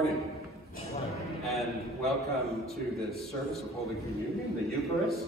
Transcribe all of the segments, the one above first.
Good morning, and welcome to this service of Holy Communion, the Eucharist,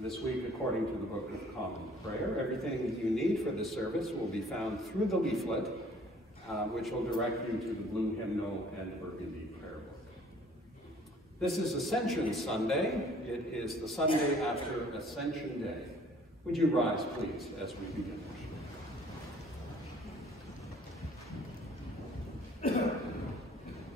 this week according to the Book of Common Prayer. Everything you need for this service will be found through the leaflet, uh, which will direct you to the blue hymnal and burgundy prayer book. This is Ascension Sunday. It is the Sunday after Ascension Day. Would you rise, please, as we begin?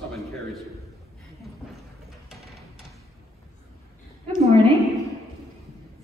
Someone carries you. Good morning.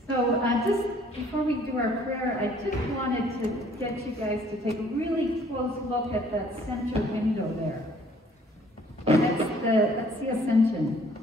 So uh, just before we do our prayer, I just wanted to get you guys to take a really close look at that center window there. That's the, that's the ascension.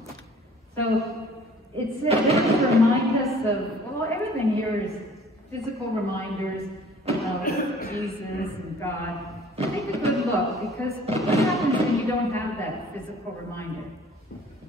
So it's it to remind us of, well, everything here is physical reminders of Jesus and God. Take a good look because what happens when you don't have that physical reminder?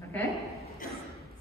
Okay?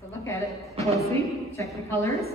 So look at it closely, check the colors.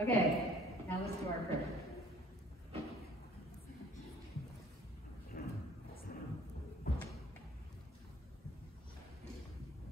Okay, now let's do our prayer.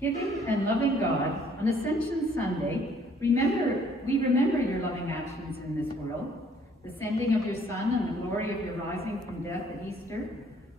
Giving and loving God, on Ascension Sunday, remember we remember your loving actions in this world, the sending of your Son and the glory of your rising from death at Easter.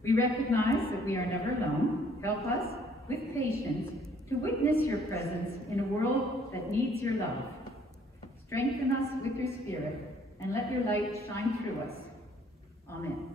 We recognize that we are never alone. Help us, with patience, to witness your presence in a world that needs your love. Strengthen us with your spirit, and let your light shine through us. Amen.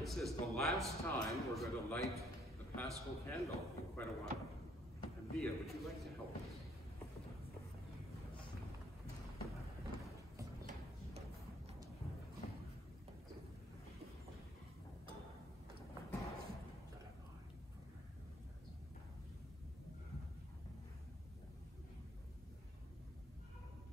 This is the last time we're going to light the Paschal candle in quite a while. And Dia, would you like to help us?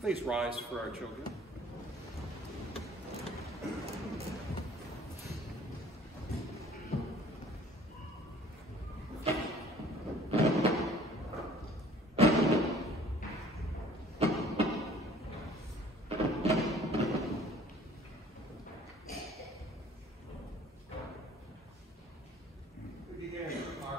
Please rise for our children.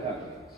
The heavens,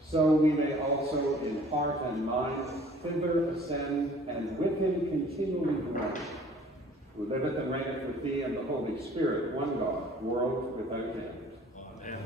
so we may also in heart and mind thither ascend and with him continually dwell, who liveth and reigneth with thee and the Holy Spirit, one God, world without end. Amen.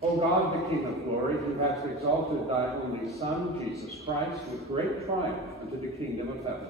O God, the King of glory, who hast exalted thy only Son, Jesus Christ, with great triumph unto the kingdom of heaven,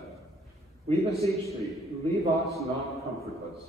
we beseech thee, leave us not comfortless,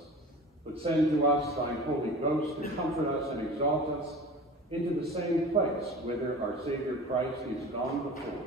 but send to us thine Holy Ghost to comfort us and exalt us into the same place whither our Savior Christ is gone before,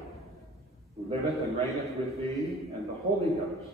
who liveth and reigneth with thee and the Holy Ghost,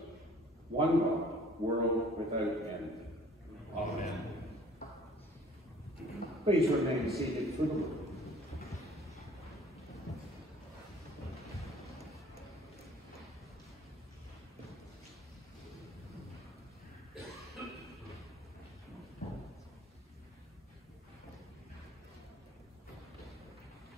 one God, world without end. Amen. Please remain seated for the Lord.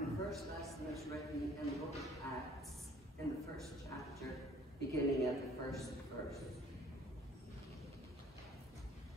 The first lesson is written in the book of Acts, in the first chapter, beginning at the first verse.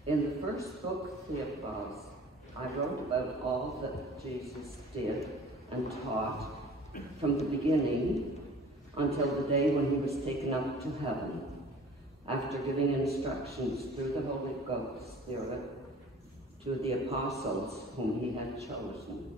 In the first book, Theophilus, I wrote about all that Jesus did and taught from the beginning until the day when he was taken up to heaven, after giving instructions through the Holy Ghost Spirit to the apostles whom he had chosen.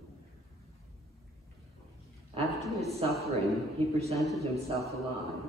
After his suffering, he presented himself alive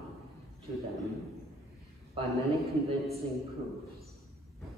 to them by many convincing proofs,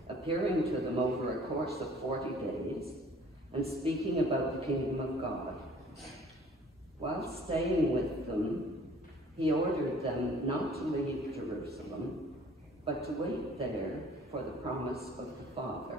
appearing to them over a course of forty days and speaking about the kingdom of God. While staying with them, he ordered them not to leave Jerusalem, but to wait there for the promise of the Father.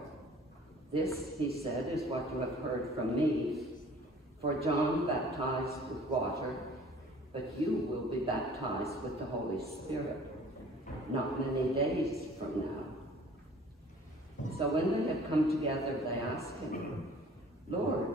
This, he said, is what you have heard from me. For John baptized with water, but you will be baptized with the Holy Spirit not many days from now. So when they had come together, they asked him, Lord,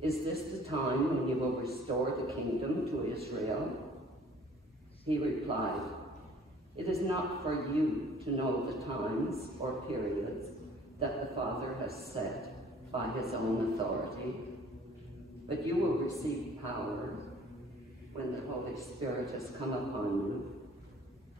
is this the time when you will restore the kingdom to Israel? He replied, It is not for you to know the times or periods that the Father has set by his own authority but you will receive power when the Holy Spirit has come upon you,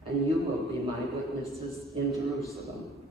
and you will be my witnesses in Jerusalem,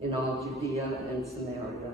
in all Judea and Samaria,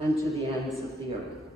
and to the ends of the earth.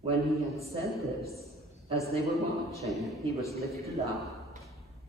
When he had said this, as they were watching, he was lifted up,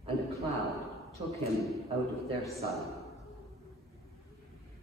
and a cloud took him out of their sight.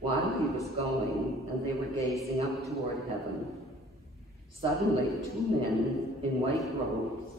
While he was going, and they were gazing up toward heaven, Suddenly, two men in white robes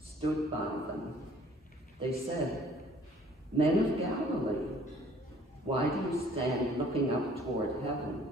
stood by them. They said, Men of Galilee, why do you stand looking up toward heaven?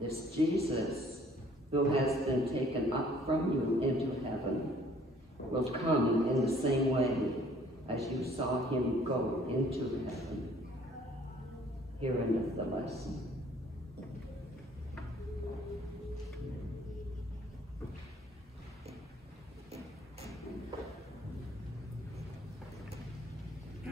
This Jesus, who has been taken up from you into heaven, will come in the same way as you saw him go into heaven. Here endeth the lesson.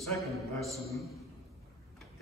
Second lesson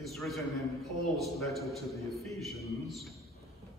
is written in Paul's letter to the Ephesians,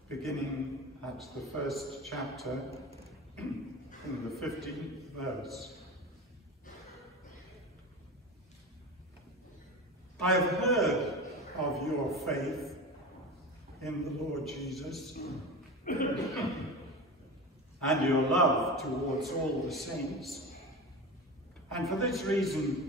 beginning at the first chapter in the 15th verse. I have heard of your faith in the Lord Jesus and your love towards all the saints. And for this reason,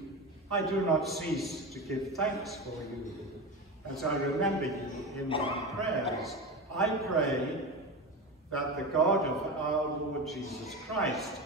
I do not cease to give thanks for you, as I remember you in my prayers. I pray that the God of our Lord Jesus Christ,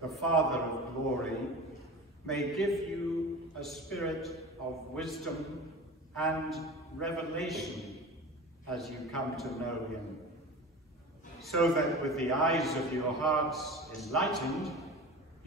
the Father of glory, may give you a spirit of wisdom and revelation as you come to know him, so that with the eyes of your hearts enlightened,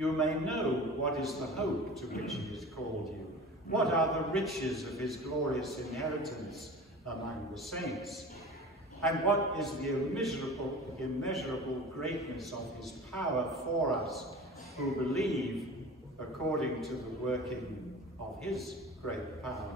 you may know what is the hope to which he has called you, what are the riches of his glorious inheritance among the saints, and what is the immeasurable, immeasurable greatness of his power for us who believe according to the working of his great power.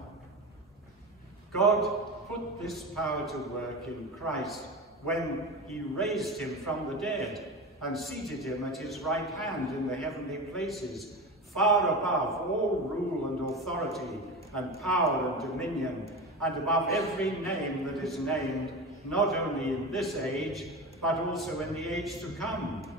God put this power to work in Christ when he raised him from the dead and seated him at his right hand in the heavenly places, far above all rule and authority and power and dominion, and above every name that is named, not only in this age, but also in the age to come.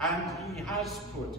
And he has put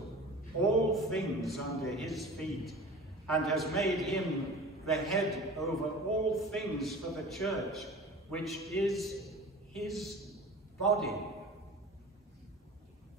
all things under his feet, and has made him the head over all things for the church, which is his body,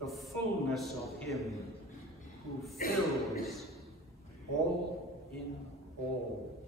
the fullness of him who fills all in all.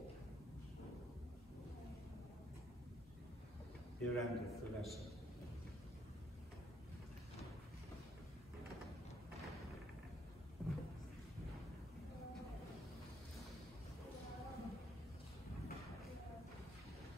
Here endeth the lesson.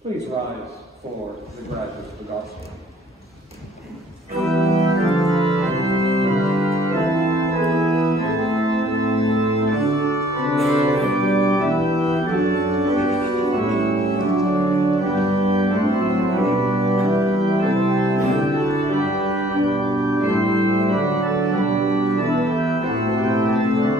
Please rise for the graduates of the gospel.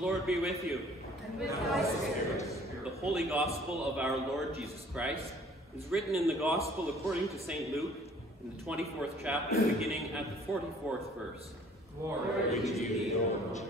With you. And with thy spirit. The Holy Gospel of our Lord Jesus Christ is written in the Gospel according to St. Luke in the 24th chapter, beginning at the 44th verse. Glory to you, Lord.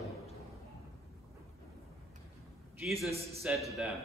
Jesus said to them,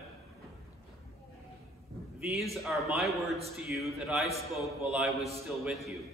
These are my words to you that I spoke while I was still with you,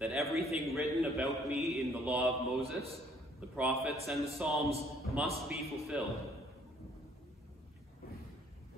that everything written about me in the law of Moses, the prophets, and the Psalms must be fulfilled.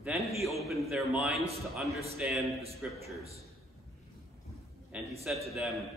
Then he opened their minds to understand the scriptures. And he said to them,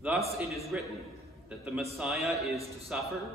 Thus it is written that the Messiah is to suffer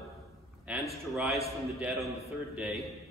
and to rise from the dead on the third day,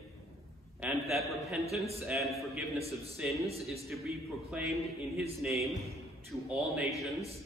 and that repentance and forgiveness of sins is to be proclaimed in his name to all nations,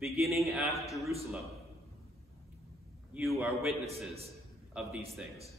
beginning at Jerusalem. You are witnesses of these things.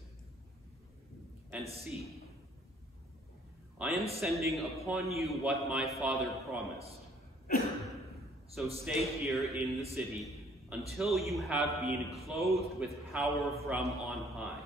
And see, I am sending upon you what my Father promised. so stay here in the city until you have been clothed with power from on high.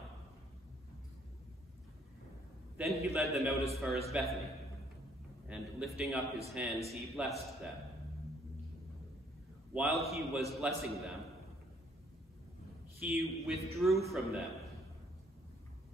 Then he led them out as far as Bethany, and lifting up his hands, he blessed them. While he was blessing them, he withdrew from them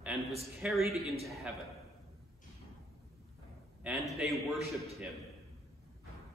and was carried into heaven. And they worshipped him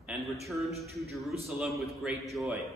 and returned to Jerusalem with great joy.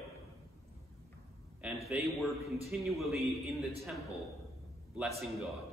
And they were continually in the temple blessing God.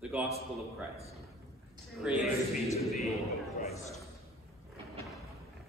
The Gospel of Christ. Praise, Praise be to thee, O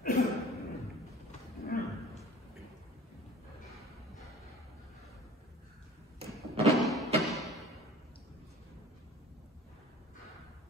Christ.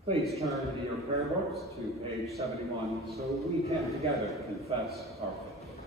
Please turn to your prayer books to page 71 so we can together confess our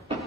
faith.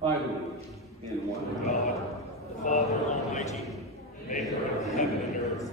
I believe in one God, the Father Almighty, maker of heaven and earth,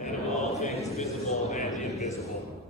and of all things visible and invisible,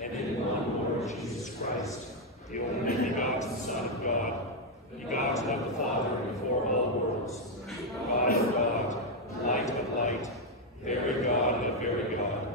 and in one Lord Jesus Christ, the only begotten Son of God, begotten of the Father before all worlds, God of God, light of light, very God of very God,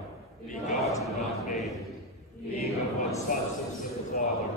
begotten, not made, being of one substance with the Father,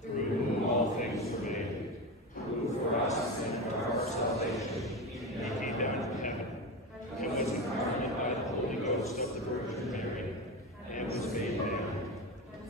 through whom all things were made, who for us and for our salvation, he came down from heaven, and was incarnate by the Holy Ghost of the Virgin Mary, and was made man,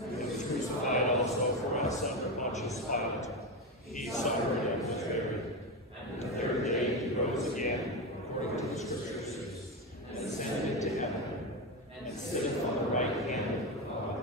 and was crucified also for us under Pontius Pilate. He suffered and was buried, and the third day he rose again, according to the Scriptures, and ascended into heaven, and sitteth on the right hand of the Father.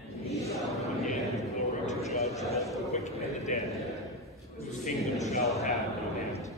And he shall come again in glory to judge both the wicked and the dead, whose kingdom shall have no end.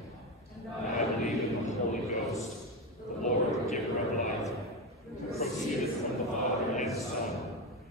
And I believe in the Holy Ghost, the Lord, giver of life, who proceedeth from the Father and the Son,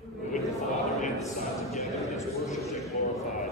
who with the Father and the Son together is worshipped and glorified,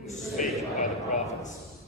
who spake by the prophets.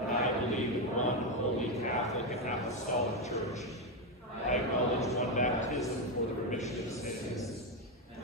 And I believe in one holy Catholic and Apostolic Church. I acknowledge one baptism for the remission of sins,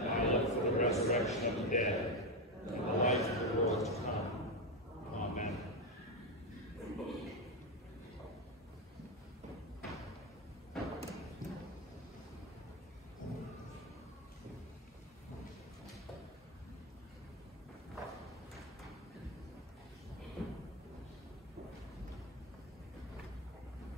and I look for the resurrection of the dead and the life of the world to come. Amen.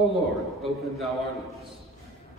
O Lord, open thou our lips,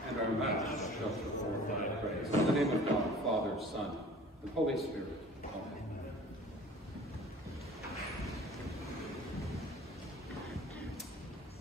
and our mouths shall show forth thy praise. In the name of God, Father, Son, and Holy Spirit. Amen.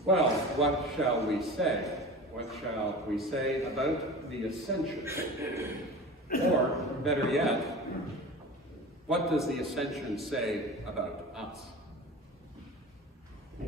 Well, what shall we say? What shall we say about the ascension? Or, better yet, what does the ascension say about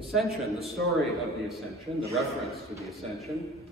ascension, the story of the ascension, the reference to the ascension,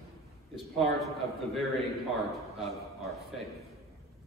is part of the very heart of our faith.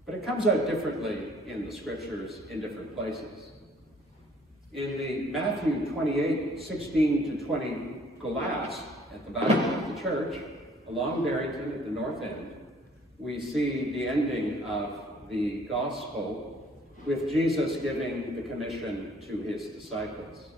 But it comes out differently in the scriptures in different places. In the Matthew 28, 16 to 20 glass at the back of the church, along Barrington at the north end, we see the ending of the gospel with Jesus giving the commission to his disciples.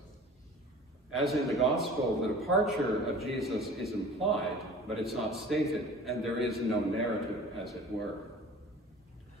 As in the gospel, the departure of Jesus is implied, but it's not stated, and there is no narrative, as it were.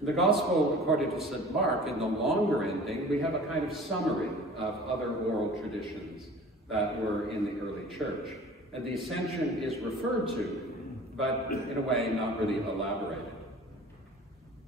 In the gospel, according to St. Mark, in the longer ending, we have a kind of summary of other oral traditions that were in the early church. And the ascension is referred to, but in a way not really elaborated.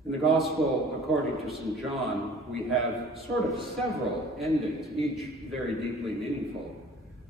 In the Gospel, according to St. John, we have sort of several endings, each very deeply meaningful.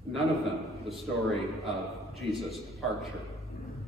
None of them the story of Jesus' departure.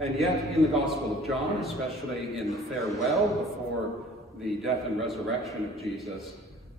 And yet, in the Gospel of John, especially in the farewell before the death and resurrection of Jesus,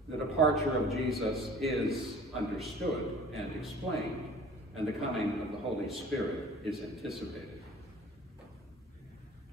the departure of Jesus is understood and explained, and the coming of the Holy Spirit is anticipated.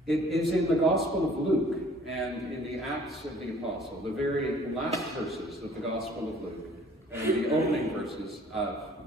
It is in the Gospel of Luke and in the Acts of the Apostle, the very last verses of the Gospel of Luke, and the opening verses of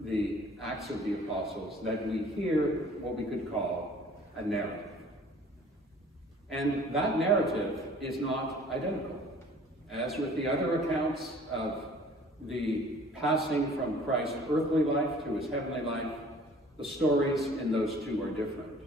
the Acts of the Apostles, that we hear what we could call a narrative. And that narrative is not identical. As with the other accounts of the passing from Christ's earthly life to his heavenly life, the stories in those two are different.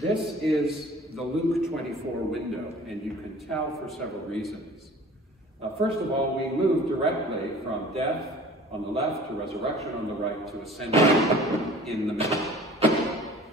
This is the Luke 24 window, and you can tell for several reasons. Uh, first of all, we move directly from death on the left to resurrection on the right to ascension in the middle.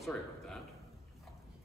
Sorry about that.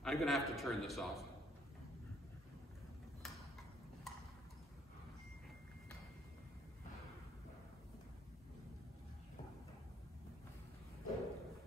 I'm going to have to turn this off.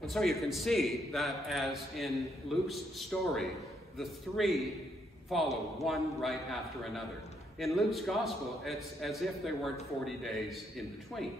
And so you can see that as in Luke's story, the three follow one right after another. In Luke's gospel, it's as if there weren't 40 days in between.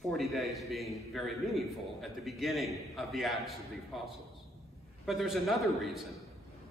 40 days being very meaningful at the beginning of the Acts of the Apostles. But there's another reason.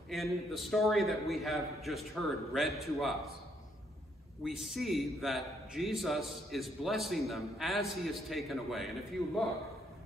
In the story that we have just heard read to us, we see that Jesus is blessing them as he is taken away. And if you look,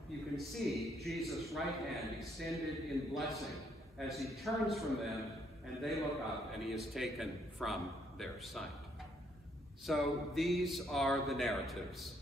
you can see Jesus' right hand extended in blessing as he turns from them and they look up and he is taken from their sight. So these are the narratives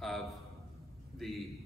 of the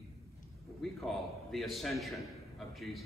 what we call the ascension of Jesus.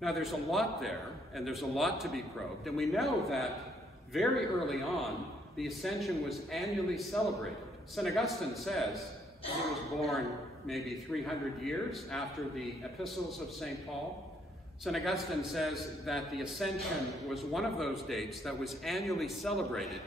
Now there's a lot there and there's a lot to be probed and we know that very early on the ascension was annually celebrated. St. Augustine says he was born maybe 300 years after the epistles of St. Paul. St. Augustine says that the Ascension was one of those dates that was annually celebrated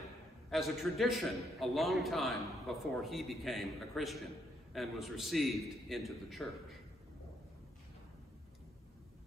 as a tradition a long time before he became a Christian and was received into the church.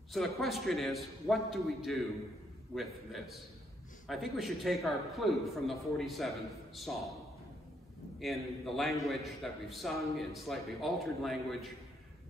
So the question is, what do we do with this? I think we should take our clue from the 47th Psalm in the language that we've sung, in slightly altered language,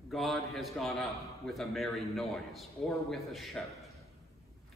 God has gone up with a merry noise or with a shout.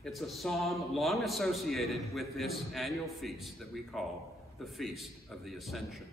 It's a psalm long associated with this annual feast that we call the Feast of the Ascension.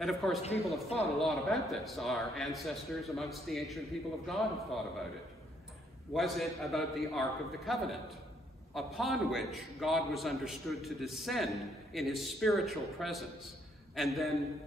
And of course, people have thought a lot about this. Our ancestors amongst the ancient people of God have thought about it. Was it about the Ark of the Covenant, upon which God was understood to descend in his spiritual presence and then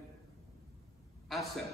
ascend?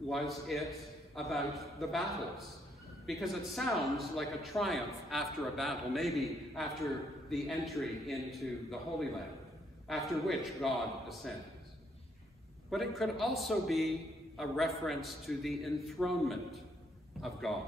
Was it about the battles? Because it sounds like a triumph after a battle, maybe after the entry into the Holy Land, after which God ascends. But it could also be a reference to the enthronement of God.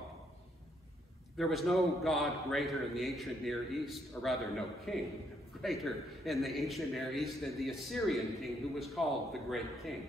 There was no God greater in the ancient Near East, or rather, no king greater in the ancient Near East than the Assyrian king who was called the Great King.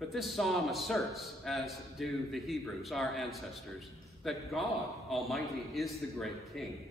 But this psalm asserts, as do the Hebrews, our ancestors, that God Almighty is the great king.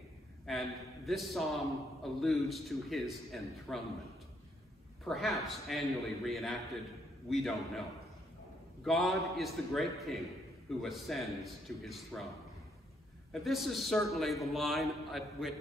And this psalm alludes to his enthronement. Perhaps annually reenacted, we don't know. God is the great king who ascends to his throne. And this is certainly the line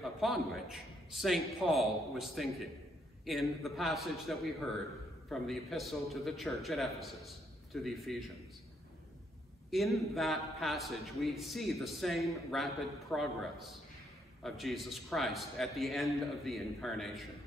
upon which St. Paul was thinking in the passage that we heard from the epistle to the church at Ephesus, to the Ephesians. In that passage, we see the same rapid progress of Jesus Christ at the end of the incarnation.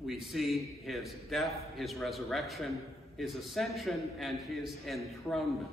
We see his death, his resurrection, his ascension, and his enthronement.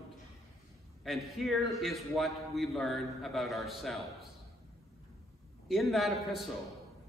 And here is what we learn about ourselves. In that epistle,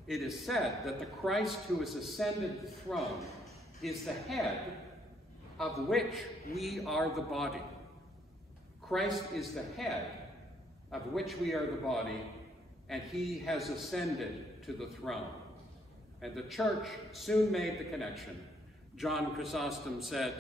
it is said that the Christ who has ascended the throne is the head of which we are the body. Christ is the head of which we are the body, and he has ascended to the throne. And the church soon made the connection. John Chrysostom said,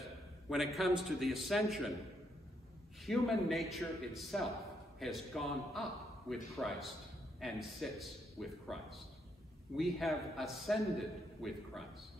when it comes to the ascension, human nature itself has gone up with Christ and sits with Christ. We have ascended with Christ.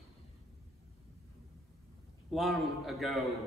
Long ago,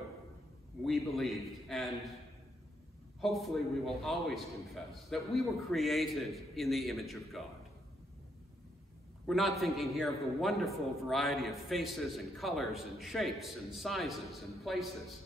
we believed, and hopefully we will always confess, that we were created in the image of God. We're not thinking here of the wonderful variety of faces and colors and shapes and sizes and places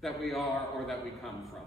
that we are or that we come from.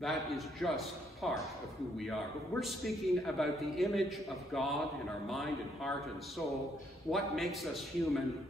That is just part of who we are. But we're speaking about the image of God in our mind and heart and soul. What makes us human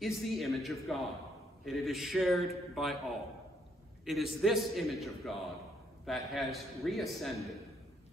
is the image of God, and it is shared by all. It is this image of God that has reascended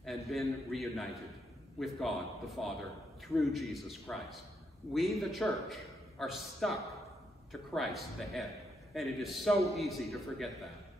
and been reunited with God the Father through Jesus Christ. We, the church, are stuck to Christ, the head, and it is so easy to forget that.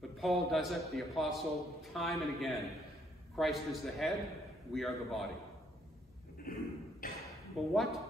But Paul does it, the apostle, time and again. Christ is the head, we are the body. But what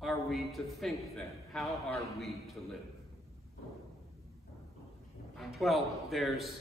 are we to think then? How are we to live? Well, there's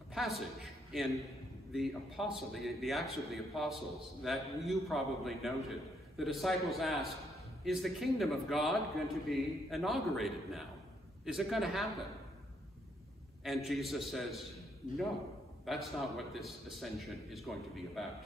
a passage in the apostle, the, the Acts of the Apostles, that you probably noted. The disciples ask, is the kingdom of God going to be inaugurated now? Is it going to happen? And Jesus says, no, that's not what this ascension is going to be about.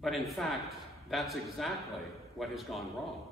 But in fact, that's exactly what has gone wrong.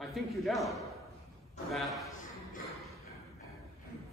I think you know that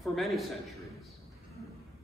for many centuries,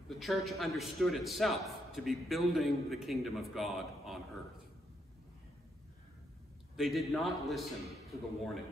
the church understood itself to be building the kingdom of God on earth. They did not listen to the warning.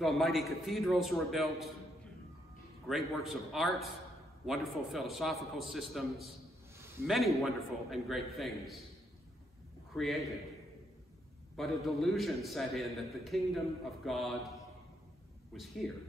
Though mighty cathedrals were built, great works of art, wonderful philosophical systems, many wonderful and great things created. But a delusion set in that the kingdom of God was here.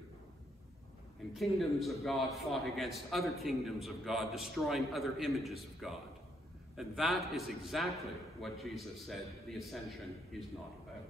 And kingdoms of God fought against other kingdoms of God, destroying other images of God. And that is exactly what Jesus said the ascension is not about.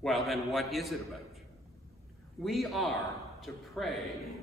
Well, then, what is it about? We are to pray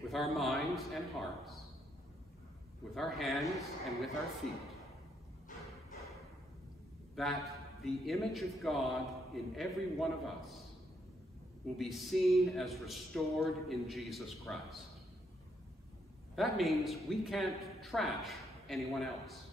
with our minds and hearts with our hands and with our feet, that the image of God in every one of us will be seen as restored in Jesus Christ. That means we can't trash anyone else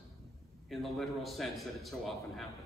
in the literal sense that it so often happens.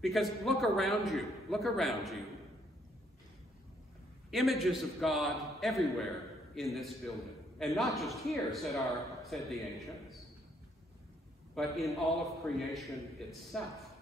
Because look around you, look around you. Images of God everywhere in this building. And not just here, said, our, said the ancients, but in all of creation itself.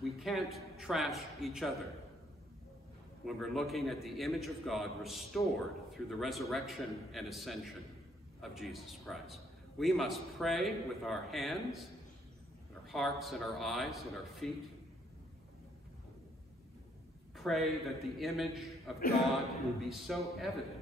We can't trash each other when we're looking at the image of God restored through the resurrection and ascension of Jesus Christ. We must pray with our hands, our hearts, and our eyes, and our feet pray that the image of God will be so evident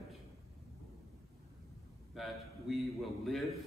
that we will live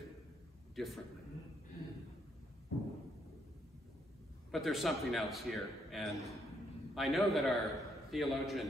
differently. But there's something else here, and I know that our theologian,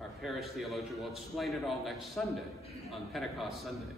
our parish theologian, will explain it all next Sunday, on Pentecost Sunday.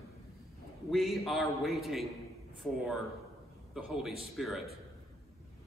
We are waiting for the Holy Spirit.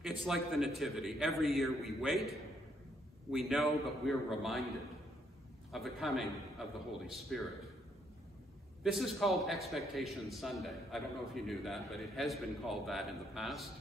It's like the Nativity. Every year we wait, we know, but we're reminded of the coming of the Holy Spirit. This is called Expectation Sunday. I don't know if you knew that, but it has been called that in the past.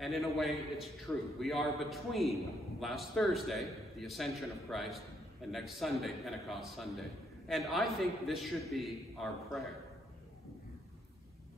And in a way, it's true. We are between last Thursday, the ascension of Christ, and next Sunday, Pentecost Sunday. And I think this should be our prayer.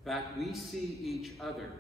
That we see each other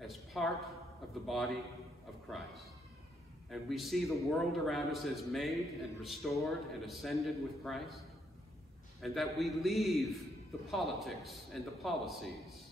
as part of the body of Christ. And we see the world around us as made and restored and ascended with Christ and that we leave the politics and the policies,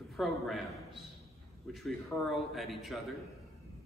the programs which we hurl at each other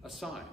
aside,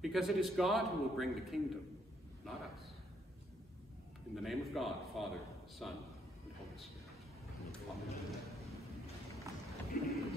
because it is God who will bring the kingdom, not us. In the name of God, Father, Son, and Holy Spirit. Amen.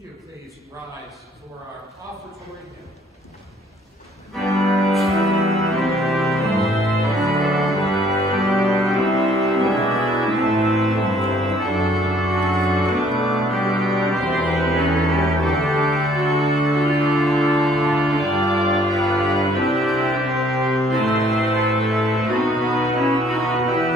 You please rise for our offertory hymn?